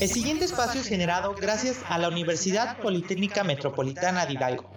El siguiente espacio es generado gracias a la Universidad Politécnica Metropolitana de Hidalgo.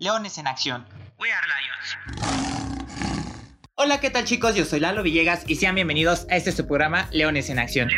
Leones en Acción. We are Lions. Hola, ¿qué tal chicos? Yo soy Lalo Villegas y sean bienvenidos a este su programa Leones en Acción.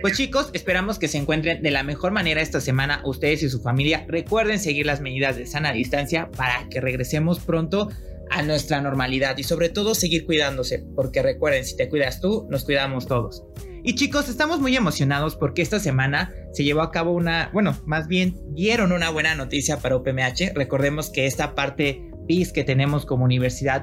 Pues chicos, esperamos que se encuentren de la mejor manera esta semana ustedes y su familia. Recuerden seguir las medidas de sana distancia para que regresemos pronto a nuestra normalidad y sobre todo seguir cuidándose, porque recuerden, si te cuidas tú, nos cuidamos todos. Y chicos, estamos muy emocionados porque esta semana se llevó a cabo una, bueno, más bien dieron una buena noticia para UPMH. Recordemos que esta parte BIS que tenemos como Universidad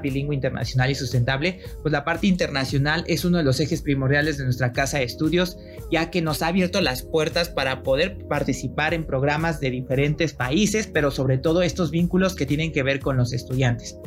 Bilingüe Internacional y Sustentable, pues la parte internacional es uno de los ejes primordiales de nuestra casa de estudios, ya que nos ha abierto las puertas para poder participar en programas de diferentes países, pero sobre todo estos vínculos que tienen que ver con los estudiantes.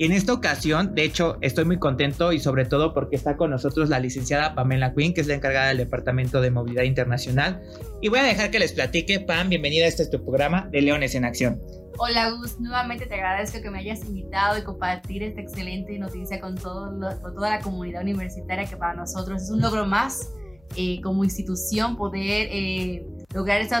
Y en esta ocasión, de hecho, estoy muy contento y sobre todo porque está con nosotros la licenciada Pamela Quinn, que es la encargada del Departamento de Movilidad Internacional. Y voy a dejar que les platique. Pam, bienvenida a este tu programa de Leones en Acción. Hola Gus, nuevamente te agradezco que me hayas invitado y compartir esta excelente noticia con, todo con toda la comunidad universitaria que para nosotros es un logro más eh, como institución poder eh, lograr esta,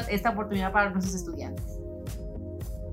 esta oportunidad para nuestros estudiantes.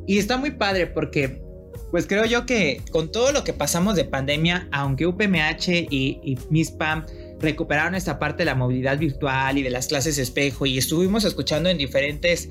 Y está muy padre porque pues creo yo que con todo lo que pasamos de pandemia, aunque UPMH y, y MISPAM recuperaron esta parte de la movilidad virtual y de las clases espejo y estuvimos escuchando en diferentes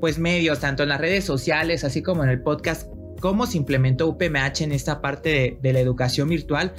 pues medios, tanto en las redes sociales así como en el podcast, cómo se implementó UPMH en esta parte de, de la educación virtual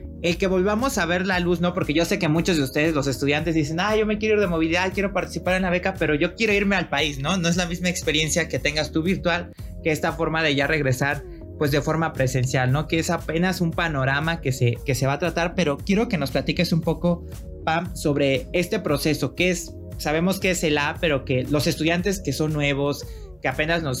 el que volvamos a ver la luz, ¿no? Porque yo sé que muchos de ustedes, los estudiantes, dicen, ah, yo me quiero ir de movilidad, quiero participar en la beca, pero yo quiero irme al país, ¿no? No es la misma experiencia que tengas tú virtual que esta forma de ya regresar pues de forma presencial, ¿no? Que es apenas un panorama que se, que se va a tratar, pero quiero que nos platiques un poco, Pam, sobre este proceso, que es, sabemos que es el A, pero que los estudiantes que son nuevos, que apenas nos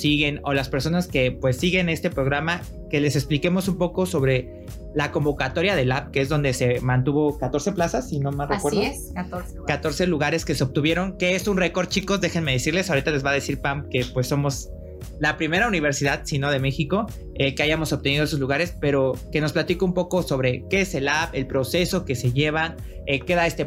siguen, o las personas que pues siguen este programa, que les expliquemos un poco sobre la convocatoria del app, que es donde se mantuvo 14 plazas, si no mal recuerdo. Así es, 14 lugares. 14 lugares que se obtuvieron, que es un récord, chicos, déjenme decirles, ahorita les va a decir Pam que pues somos la primera universidad, si no de México, eh, que hayamos obtenido esos lugares, pero que nos platique un poco sobre qué es el app, el proceso que se lleva, eh, qué da este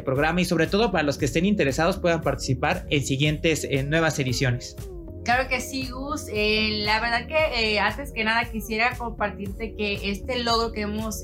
programa y sobre todo para los que estén interesados puedan participar en siguientes nuevas ediciones. Claro que sí, Gus. Eh, la verdad que antes que nada quisiera compartirte que este logro que hemos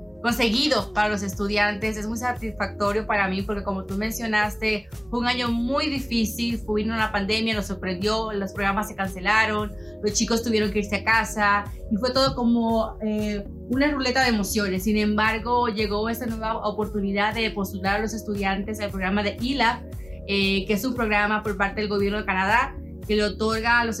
conseguido para los estudiantes. Es muy satisfactorio para mí porque como tú mencionaste, fue un año muy difícil, fue una pandemia, nos sorprendió, los programas se cancelaron, los chicos tuvieron que irse a casa y fue todo como eh, una ruleta de emociones. Sin embargo, llegó esta nueva oportunidad de postular a los estudiantes al programa de ILA, eh, que es un programa por parte del gobierno de Canadá que le otorga a los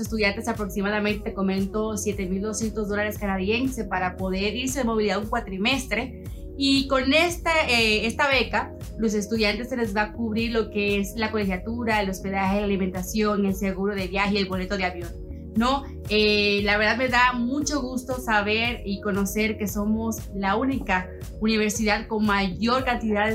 estudiantes aproximadamente, te comento, 7.200 dólares canadienses para poder irse de movilidad un cuatrimestre. Y con esta, eh, esta beca, los estudiantes se les va a cubrir lo que es la colegiatura, el hospedaje, la alimentación, el seguro de viaje y el boleto de avión. ¿no? Eh, la verdad me da mucho gusto saber y conocer que somos la única universidad con mayor cantidad de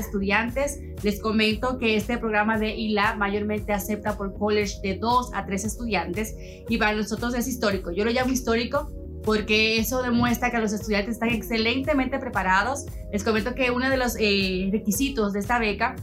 estudiantes. Les comento que este programa de ILA mayormente acepta por college de 2 a 3 estudiantes y para nosotros es histórico. Yo lo llamo histórico porque eso demuestra que los estudiantes están excelentemente preparados. Les comento que uno de los eh, requisitos de esta beca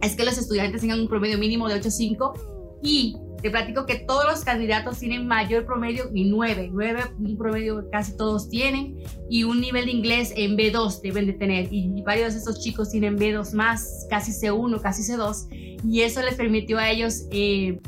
es que los estudiantes tengan un promedio mínimo de 8.5 y te platico que todos los candidatos tienen mayor promedio y 9, 9 un promedio casi todos tienen y un nivel de inglés en B2 deben de tener y varios de estos chicos tienen B2 más, casi C1, casi C2 y eso les permitió a ellos eh,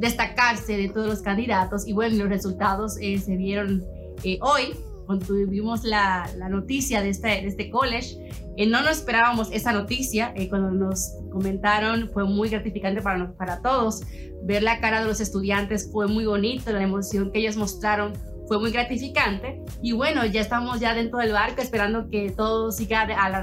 destacarse de todos los candidatos y bueno, los resultados eh, se vieron eh, hoy cuando tuvimos la, la noticia de este, de este college eh, no nos esperábamos esa noticia, eh, cuando nos comentaron fue muy gratificante para, para todos. Ver la cara de los estudiantes fue muy bonito, la emoción que ellos mostraron fue muy gratificante. Y bueno, ya estamos ya dentro del barco esperando que todo siga a la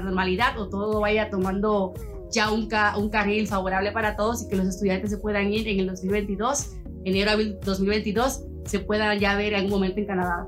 normalidad o todo vaya tomando ya un, un carril favorable para todos y que los estudiantes se puedan ir en el 2022, enero de 2022, se puedan ya ver un momento en Canadá.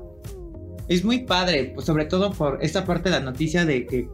Es muy padre, pues sobre todo por esta parte de la noticia de que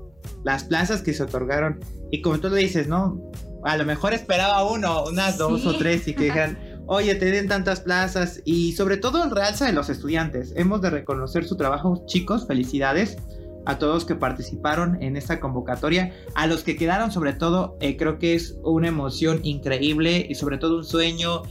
las plazas que se otorgaron. Y como tú lo dices, ¿no? A lo mejor esperaba uno, unas dos o tres y que dijeran, oye, te den tantas plazas. Y sobre todo el realza de los estudiantes. Hemos de reconocer su trabajo, chicos, felicidades. a todos que participaron en esta convocatoria, a los que quedaron sobre todo, eh, creo que es una emoción increíble y sobre todo un sueño.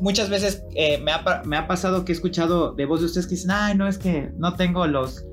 Muchas veces eh, me, ha, me, ha, pasado que he escuchado de voz de ustedes que dicen, ay, no, es que no tengo los,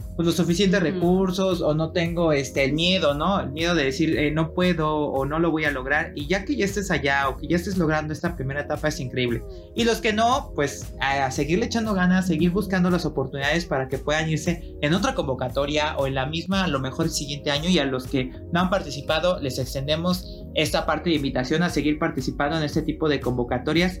pues, los suficientes recursos o no tengo este el miedo, ¿no? El miedo de decir eh, no puedo o no lo voy a lograr y ya que ya estés allá o que ya estés logrando esta primera etapa es increíble. Y los que no, pues a, seguirle echando ganas, seguir buscando las oportunidades para que puedan irse en otra convocatoria o en la misma a lo mejor el siguiente año y a los que no han participado les extendemos esta parte de invitación a seguir participando en este tipo de convocatorias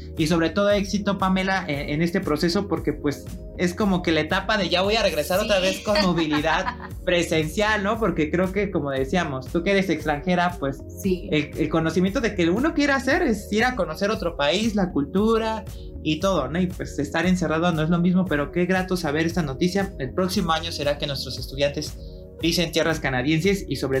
y sobre todo éxito Pamela en, este proceso porque pues es como que la etapa de ya voy a regresar otra vez con movilidad presencial, ¿no? Porque creo que como decíamos, tú que eres extranjera, pues sí. el, conocimiento de que uno quiere hacer es ir a conocer otro país, la cultura y todo, ¿no? Y pues estar encerrado no es lo mismo, pero qué grato saber esta noticia. El próximo año será que nuestros estudiantes dicen tierras canadienses y sobre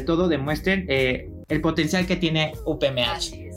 todo demuestren eh, el potencial que tiene UPMH.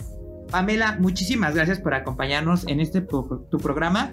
Pamela, muchísimas gracias por acompañarnos en este tu programa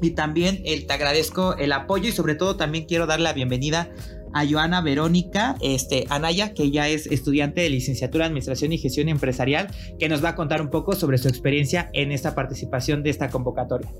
y también te agradezco el apoyo y sobre todo también quiero dar la bienvenida a Joana Verónica este, Anaya, que ella es estudiante de licenciatura en Administración y Gestión Empresarial, que nos va a contar un poco sobre su experiencia en esta participación de esta convocatoria.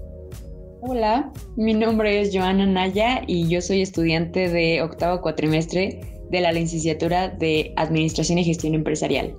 Hola, mi nombre es Joana Anaya y yo soy estudiante de octavo cuatrimestre de la licenciatura de Administración y Gestión Empresarial.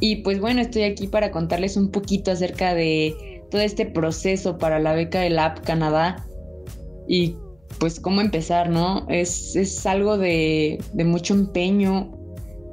Y pues bueno, estoy aquí para contarles un poquito acerca de todo este proceso para la beca del App Canadá y pues cómo empezar, ¿no? Es, es algo de, de, mucho empeño,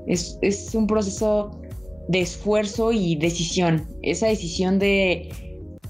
es, es un proceso de esfuerzo y decisión, esa decisión de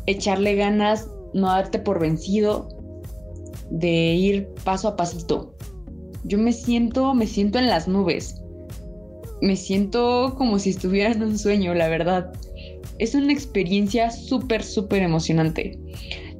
echarle ganas, no darte por vencido, de ir paso a pasito. Yo me siento, me siento en las nubes. Me siento como si estuviera en un sueño, la verdad es una experiencia súper, súper emocionante.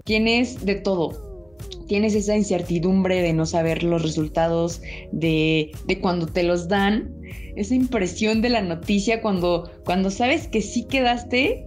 Tienes de todo. Tienes esa incertidumbre de no saber los resultados, de, de cuando te los dan, esa impresión de la noticia cuando, cuando sabes que sí quedaste,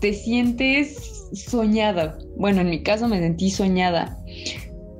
te sientes soñada. Bueno, en mi caso me sentí soñada.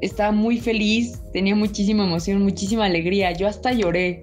Estaba muy feliz, tenía muchísima emoción, muchísima alegría. Yo hasta lloré.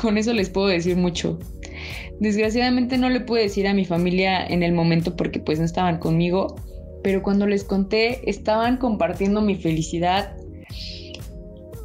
Con eso les puedo decir mucho. Desgraciadamente no le pude decir a mi familia en el momento porque pues no estaban conmigo, pero cuando les conté estaban compartiendo mi felicidad.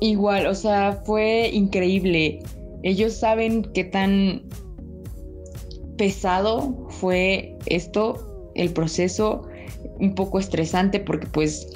Igual, o sea, fue increíble. Ellos saben qué tan pesado fue esto, el proceso, un poco estresante porque pues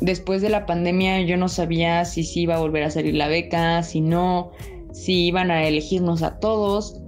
después de la pandemia yo no sabía si iba a volver a salir la beca, si no, si iban a elegirnos a todos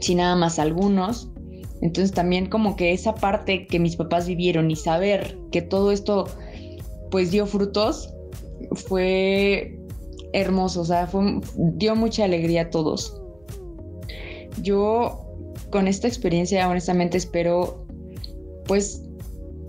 si nada más algunos. Entonces también como que esa parte que mis papás vivieron y saber que todo esto pues dio frutos fue hermoso, o sea, dio mucha alegría a todos. Yo con esta experiencia honestamente espero pues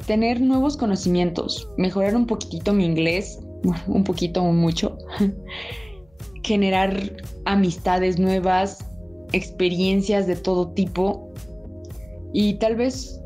tener nuevos conocimientos, mejorar un poquitito mi inglés, un poquito o mucho, generar amistades nuevas, experiencias de todo tipo y tal vez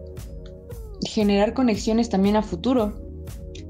generar conexiones también a futuro.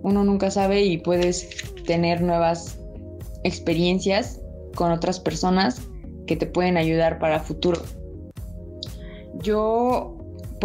Uno nunca sabe y puedes tener nuevas experiencias con otras personas que te pueden ayudar para futuro. Yo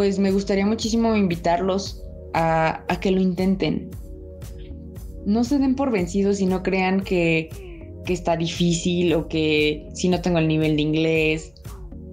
pues me gustaría muchísimo invitarlos a, que lo intenten. No se den por vencidos y no crean que, que está difícil o que si no tengo el nivel de inglés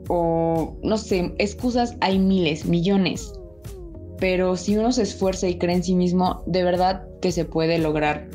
o no sé, excusas hay miles, millones. Pero si uno se esfuerza y cree en sí mismo, de verdad que se puede lograr.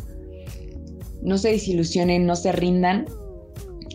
No se desilusionen, no se rindan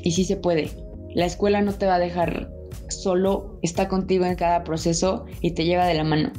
y sí se puede. La escuela no te va a dejar solo, está contigo en cada proceso y te lleva de la mano.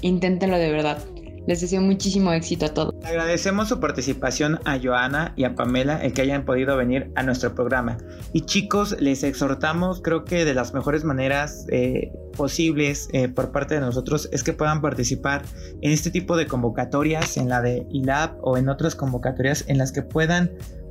Inténtenlo de verdad. Les deseo muchísimo éxito a todos. Agradecemos su participación a Joana y a Pamela el que hayan podido venir a nuestro programa. Y chicos, les exhortamos, creo que de las mejores maneras eh, posibles eh, por parte de nosotros es que puedan participar en este tipo de convocatorias, en la de ILAB o en otras convocatorias en las que puedan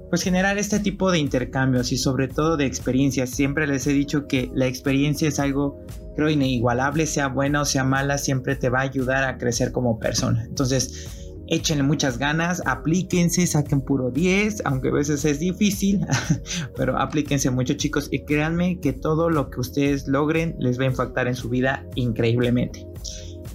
pues generar este tipo de intercambios y sobre todo de experiencias. Siempre les he dicho que la experiencia es algo, creo, inigualable, sea buena o sea mala, siempre te va a ayudar a crecer como persona. Entonces, échenle muchas ganas, aplíquense, saquen puro 10, aunque a veces es difícil, pero aplíquense mucho chicos y créanme que todo lo que ustedes logren les va a impactar en su vida increíblemente.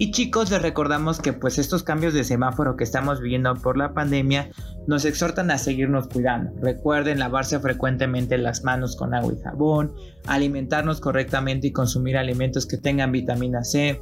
Y chicos, les recordamos que pues estos cambios de semáforo que estamos viviendo por la pandemia nos exhortan a seguirnos cuidando. Recuerden lavarse frecuentemente las manos con agua y jabón, alimentarnos correctamente y consumir alimentos que tengan vitamina C,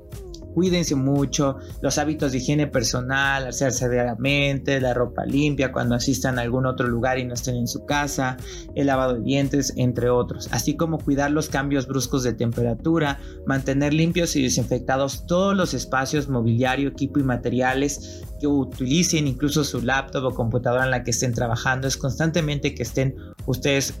cuídense mucho, los hábitos de higiene personal, hacerse diariamente, la ropa limpia cuando asistan a algún otro lugar y no estén en su casa, el lavado de dientes, entre otros, así como cuidar los cambios bruscos de temperatura, mantener limpios y desinfectados todos los espacios, mobiliario, equipo y materiales que utilicen, incluso su laptop o computadora en la que estén trabajando, es constantemente que estén ustedes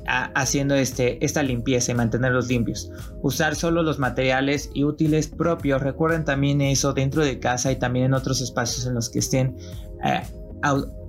haciendo este, esta limpieza y mantenerlos limpios. Usar solo los materiales y útiles propios. Recuerden también eso dentro de casa y también en otros espacios en los que estén. Eh,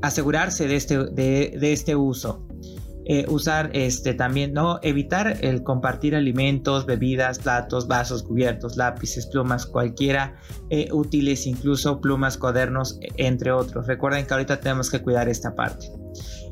asegurarse de este, de, este uso. Eh, usar este también, ¿no? Evitar el compartir alimentos, bebidas, platos, vasos, cubiertos, lápices, plumas, cualquiera eh, útiles, incluso plumas, cuadernos, entre otros. Recuerden que ahorita tenemos que cuidar esta parte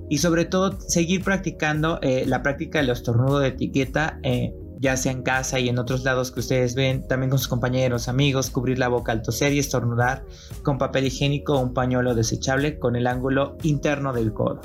y sobre todo seguir practicando eh, la práctica del estornudo de etiqueta eh, ya sea en casa y en otros lados que ustedes ven, también con sus compañeros, amigos, cubrir la boca al toser y estornudar con papel higiénico o un pañuelo desechable con el ángulo interno del codo.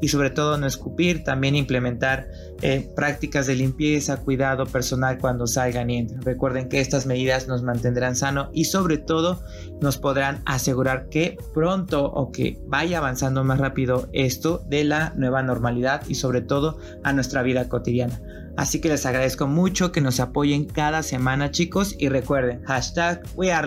Y sobre todo no escupir, también implementar eh, prácticas de limpieza, cuidado personal cuando salgan y entren. Recuerden que estas medidas nos mantendrán sano y sobre todo nos podrán asegurar que pronto o que vaya avanzando más rápido esto de la nueva normalidad y sobre todo a nuestra vida cotidiana. Así que les agradezco mucho que nos apoyen cada semana chicos y recuerden, hashtag We Are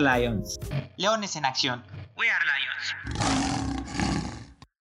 Lions. Leones en acción. We Are Lions.